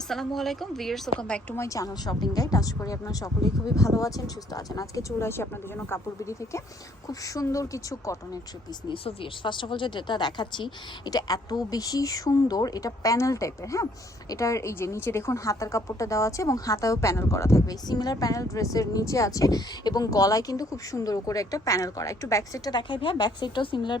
আসসালামু আলাইকুম viewers welcome back to my channel shopping guide আশা করি আপনারা সকলেই খুবই ভালো আছেন, সুস্থ আছেন। আজকে চলে আসি আপনাদের জন্য কাপড় বিডি থেকে। খুব সুন্দর কিছু কটনের থ্রি পিস নিয়ে। So viewers first of all যেটা দেখাচ্ছি, এটা এত বেশি সুন্দর, এটা প্যানেল টাইপের হ্যাঁ? এটার এই যে নিচে দেখুন, হাতার কাপড়টা দেওয়া আছে এবং হাতায়ও প্যানেল করা থাকবে। এই সিমিলার প্যানেল ড্রেসের নিচে আছে এবং গলায় কিন্তু খুব সুন্দর করে একটা প্যানেল করা। একটু ব্যাক সাইডটা দেখাই ভাইয়া। ব্যাক সাইডটাও সিমিলার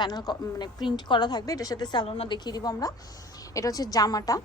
প্যানেল মানে প্রিন্ট করা থাকবে। এটার সাথে স্যালোনা দেখিয়ে দিব আমরা। এটা হচ্ছে জামাটা।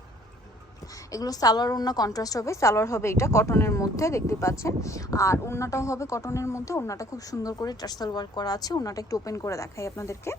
এগুলো সালোয়ার ওড়না কন্ট্রাস্ট হবে, সালোয়ার হবে এটা কটনের মধ্যে, দেখতে পাচ্ছেন। আর ওড়নাটাও হবে কটনের মধ্যে, ওড়নাটা খুব সুন্দর করে টার্সাল ওয়ার্ক করা আছে, ওড়নাটা একটু ওপেন করে দেখাই আপনাদেরকে।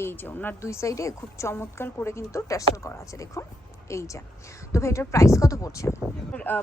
এই যে ওনার দুই সাইডে খুব চমৎকার করে কিন্তু টার্সাল করা আছে, দেখুন। এই যে। তো ভাই এটার প্রাইস কত পড়ছে?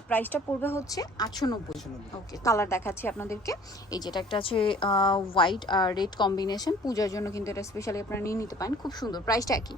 প্রাইসটা পড়বে হচ্ছে আটশো নব্বই। ওকে কালার দেখাচ্ছি আপনাদেরকে। এই যেটা একটা আছে হোয়াইট আর রেড কম্বিনেশন পূজার জন্য কিন্তু এটা স্পেশালি আপনারা নিয়ে নিতে পারেন। খুব সুন্দর প্রাইসটা একই।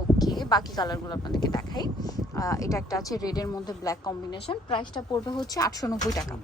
ওকে বাকি কালারগুলো আপনাদেরকে দেখাই। এটা একটা আছে রেডের মধ্যে ব্ল্যাক কম্বিনেশন প্রাইসটা পড়বে হচ্ছে আটশো নব্বই টাকা।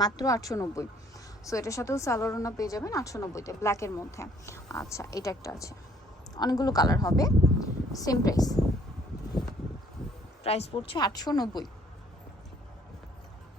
মাত্র আটশো নব্বই। সো এটার সাথেও সালোয়ারনা পেয়ে যাবেন আটশো নব্বইতে ব্ল্যাকের মধ্যে। আচ্ছা এটা একটা আছে। অনেকগুলো কালার হবে। সেম প্রাইস প্রাইস পড়ছে আটশো নব্বই।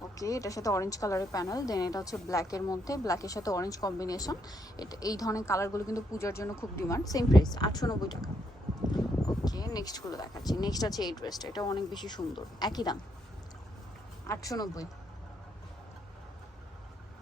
ওকে এটার সাথে অরেঞ্জ কালারের প্যানেল দেন এটা হচ্ছে ব্ল্যাকের মধ্যে ব্ল্যাকের সাথে অরেঞ্জ কম্বিনেশন এটা, এই ধরনের কালারগুলো কিন্তু পূজার জন্য খুব ডিমান্ড সেম প্রাইস আটশো নব্বই টাকা। ওকে নেক্সটগুলো দেখাচ্ছি। নেক্সট আছে এই ড্রেসটা এটা অনেক বেশি সুন্দর, একই দাম। আটশো নব্বই।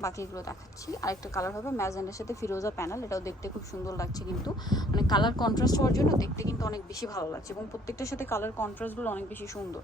বাকিগুলো দেখাচ্ছি। আরেকটা কালার হবে ম্যাজেন্ডের সাথে ফিরোজা প্যানেল এটাও দেখতে খুব সুন্দর লাগছে কিন্তু। মানে কালার কন্ট্রাস্ট হওয়ার জন্য দেখতে কিন্তু অনেক বেশি ভালো লাগছে এবং প্রত্যেকটার সাথে কালার কন্ট্রাস্টগুলো অনেক বেশি সুন্দর।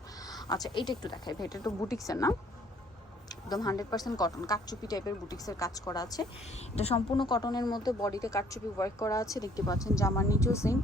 আচ্ছা এটা একটু দেখাই এটা তো বুটিক্সের না? একদম হান্ড্রেড পার্সেন্ট কটন কাটচুপি টাইপের বুটিক্সের কাজ করা আছে। এটা সম্পূর্ণ কটনের মধ্যে বডিতে কাটচুপি ওয়ার্ক করা আছে, দেখতে পাচ্ছেন জামার নিচেও সেম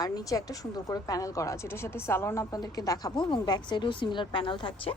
আর নিচে একটা সুন্দর করে প্যানেল করা আছে। এটার সাথে সালোয়ার আপনাদেরকে দেখাবো এবং ব্যাক সাইডেও সিমিলার প্যানেল থাকছে।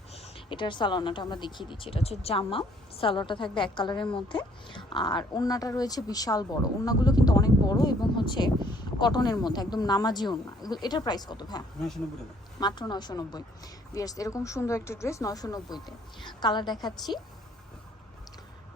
এটার সালোয়ারটা আমরা দেখিয়ে দিচ্ছি। এটা হচ্ছে জামা সালোয়ারটা থাকবে এক কালারের মধ্যে। আর ওড়নাটা রয়েছে বিশাল বড়। ওড়নাগুলো কিন্তু অনেক বড় এবং হচ্ছে কটনের মধ্যে, একদম নামাজি ওড়না। এটার প্রাইস কত ভাই মাত্র নয়শো নব্বই। বিয়ার্স এরকম সুন্দর একটা ড্রেস নয়শো নব্বইতে। কালার দেখাচ্ছি।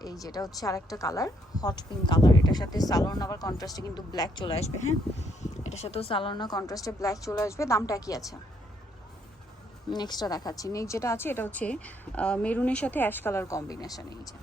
এই যেটা হচ্ছে আরেকটা কালার হট পিঙ্ক কালার এটার সাথে সালোয়ার আবার কন্ট্রাস্টে কিন্তু ব্ল্যাক চলে আসবে হ্যাঁ? এটার সাথেও সালোয়ার কন্ট্রাস্টে ব্ল্যাক চলে আসবে দামটা কি আছে। নেক্সটটা দেখাচ্ছি। নেক্সট যেটা আছে এটা হচ্ছে মেরুনের সাথে অ্যাশ কালার কম্বিনেশন এই যে।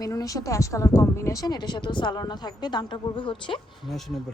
মেরুনের সাথে অ্যাশ কালার কম্বিনেশন এটার সাথেও সালোয়ার থাকবে। দামটা পড়বে হচ্ছে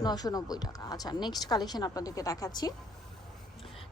নশো নব্বই টাকা। আচ্ছা নেক্সট কালেকশন আপনাদেরকে দেখাচ্ছি।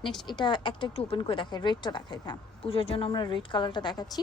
নেক্সট এটা একটা একটু ওপেন করে দেখাই রেডটা দেখাই হ্যাঁ পুজোর জন্য আমরা রেড কালারটা দেখাচ্ছি।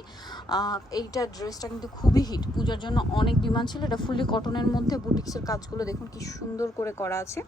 এইটা ড্রেসটা কিন্তু খুবই হিট পূজার জন্য অনেক ডিমান্ড ছিল, এটা ফুলি কটনের মধ্যে। বুটিক্সের কাজগুলো দেখুন কি সুন্দর করে করা আছে।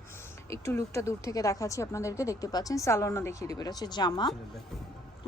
একটু লুকটা দূর থেকে দেখাচ্ছি আপনাদেরকে, দেখতে পাচ্ছেন? সালোনা দেখিয়ে দেবে, এটা হচ্ছে জামা।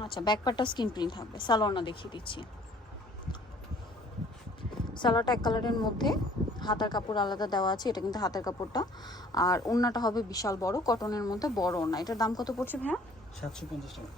আচ্ছা ব্যাকপারটা স্কিন প্রিন্ট থাকবে। সালোয়ারটা দেখিয়ে দিচ্ছি। সালোয়ারটা এক কালারের মধ্যে। হাতার কাপড় আলাদা দেওয়া আছে এটা কিন্তু হাতের কাপড়টা। আর ওড়নাটা হবে বিশাল বড় কটনের মধ্যে বড় ওড়না। এটার দাম কত পড়ছে ভাইয়া?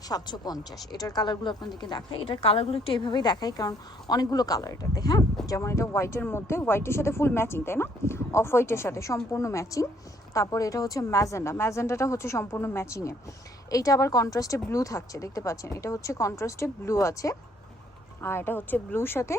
সাতশো পঞ্চাশ এটার কালারগুলো আপনাদেরকে দেখাই। এটার কালারগুলো একটু এইভাবেই দেখাই কারণ অনেকগুলো কালার এটাতে হ্যাঁ? যেমন এটা হোয়াইটের মধ্যে হোয়াইটের সাথে ফুল ম্যাচিং তাই না? অফ হোয়াইটের সাথে সম্পূর্ণ ম্যাচিং তারপর এটা হচ্ছে ম্যাজেন্ডা। ম্যাজেন্ডাটা হচ্ছে সম্পূর্ণ ম্যাচিংয়ে এইটা আবার কন্ট্রাস্টে ব্লু থাকছে দেখতে পাচ্ছেন? এটা হচ্ছে কন্ট্রাস্টে ব্লু আছে। আর এটা হচ্ছে ব্লুর সাথে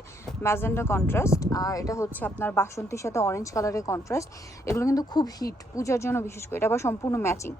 ম্যাজেন্ডা কন্ট্রাস্ট, আর এটা হচ্ছে আপনার বাসন্তীর সাথে অরেঞ্জ কালারের কন্ট্রাস্ট এগুলো কিন্তু খুব হিট পূজার জন্য বিশেষ করে। এটা আবার সম্পূর্ণ ম্যাচিং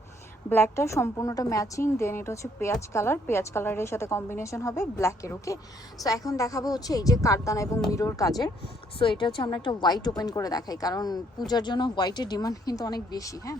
ব্ল্যাকটা সম্পূর্ণটা ম্যাচিং দেন এটা হচ্ছে পেঁয়াজ কালার পেঁয়াজ কালারের সাথে কম্বিনেশন হবে ব্ল্যাকের ওকে সো এখন দেখাবো হচ্ছে এই যে কাঠদানা এবং মিরোর কাজের। সো এটা হচ্ছে আমরা একটা হোয়াইট ওপেন করে দেখাই, কারণ পূজার জন্য হোয়াইটের ডিমান্ড কিন্তু অনেক বেশি হ্যাঁ?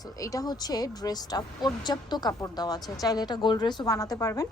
সো এটা হচ্ছে ড্রেসটা পর্যাপ্ত কাপড় দেওয়া আছে। চাইলে এটা গোল্ড ড্রেসও বানাতে পারবেন।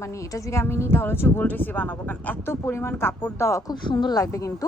মানে এটা যদি আমি নিই, তাহলে হচ্ছে গোল্ড ড্রেসই বানাবো। কারণ এত পরিমাণ কাপড় দেওয়া, খুব সুন্দর লাগবে কিন্তু।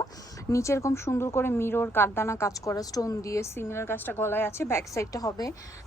নিচে এরকম সুন্দর করে মিরর কাঠদানা কাজ করা স্টোন দিয়ে সিমিলার কাজটা গলায় আছে। ব্যাক সাইডটা হবে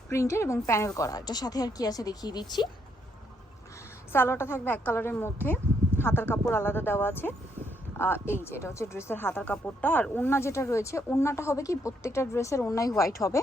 প্রিন্টের এবং প্যানেল করা। এটার সাথে আর কি আছে দেখিয়ে দিচ্ছি। সালোয়ারটা থাকবে এক কালারের মধ্যে। হাতার কাপড় আলাদা দেওয়া আছে। এই যে, এটা হচ্ছে ড্রেসের হাতার কাপড়টা। আর ওড়না যেটা রয়েছে, ওড়নাটা হবে কি, প্রত্যেকটা ড্রেসের ওড়নাই হোয়াইট হবে।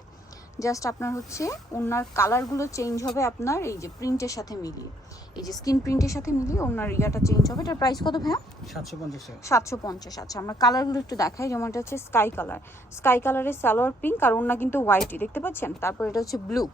জাস্ট আপনার হচ্ছে ওনার কালারগুলো চেঞ্জ হবে আপনার এই যে প্রিন্টের সাথে মিলিয়ে। এই যে স্কিন প্রিন্টের সাথে মিলিয়ে ওনার ইয়াটা চেঞ্জ হবে। এটার প্রাইস কত ভাইয়া? সাতশো পঞ্চাশ সাতশো পঞ্চাশ। আচ্ছা আমরা কালারগুলো একটু দেখাই। যেমন এটা হচ্ছে স্কাই কালার স্কাই কালারের সালোয়ার পিঙ্ক আর ওড়না কিন্তু হোয়াইটই দেখতে পাচ্ছেন? তারপর এটা হচ্ছে ব্লু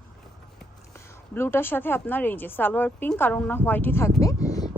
ব্লুটার সাথে আপনার এই যে সালোয়ার পিঙ্ক আর ওনার হোয়াইটই থাকবে।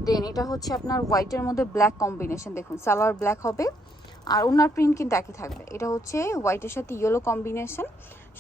দেন এটা হচ্ছে আপনার হোয়াইটের মধ্যে ব্ল্যাক কম্বিনেশন দেখুন সালোয়ার ব্ল্যাক হবে। আর ওনার প্রিন্ট কিন্তু একই থাকবে। এটা হচ্ছে হোয়াইটের সাথে ইয়েলো কম্বিনেশন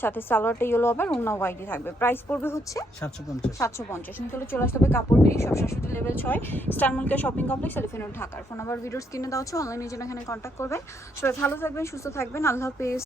সাথে সালোয়ারটা ইয়েলো হবে আর ওনা হোয়াইটই থাকবে। প্রাইস পড়বে হচ্ছে সাতশো পঞ্চাশ। সাতশো পঞ্চাশ। তাহলে চলে আসতে হবে কাপড় বেরিয়ে সব সাতষট্টি লেভেল ছয় star market shopping complex elephant ঢাকার। ফোন নাম্বার ভিডিওস কিনে দেওয়া হচ্ছে অনলাইনে যেন এখানে কন্ট্যাক্ট করবেন। সবাই ভালো থাকবেন সুস্থ থাকবেন। আল্লাহ হাফেজ।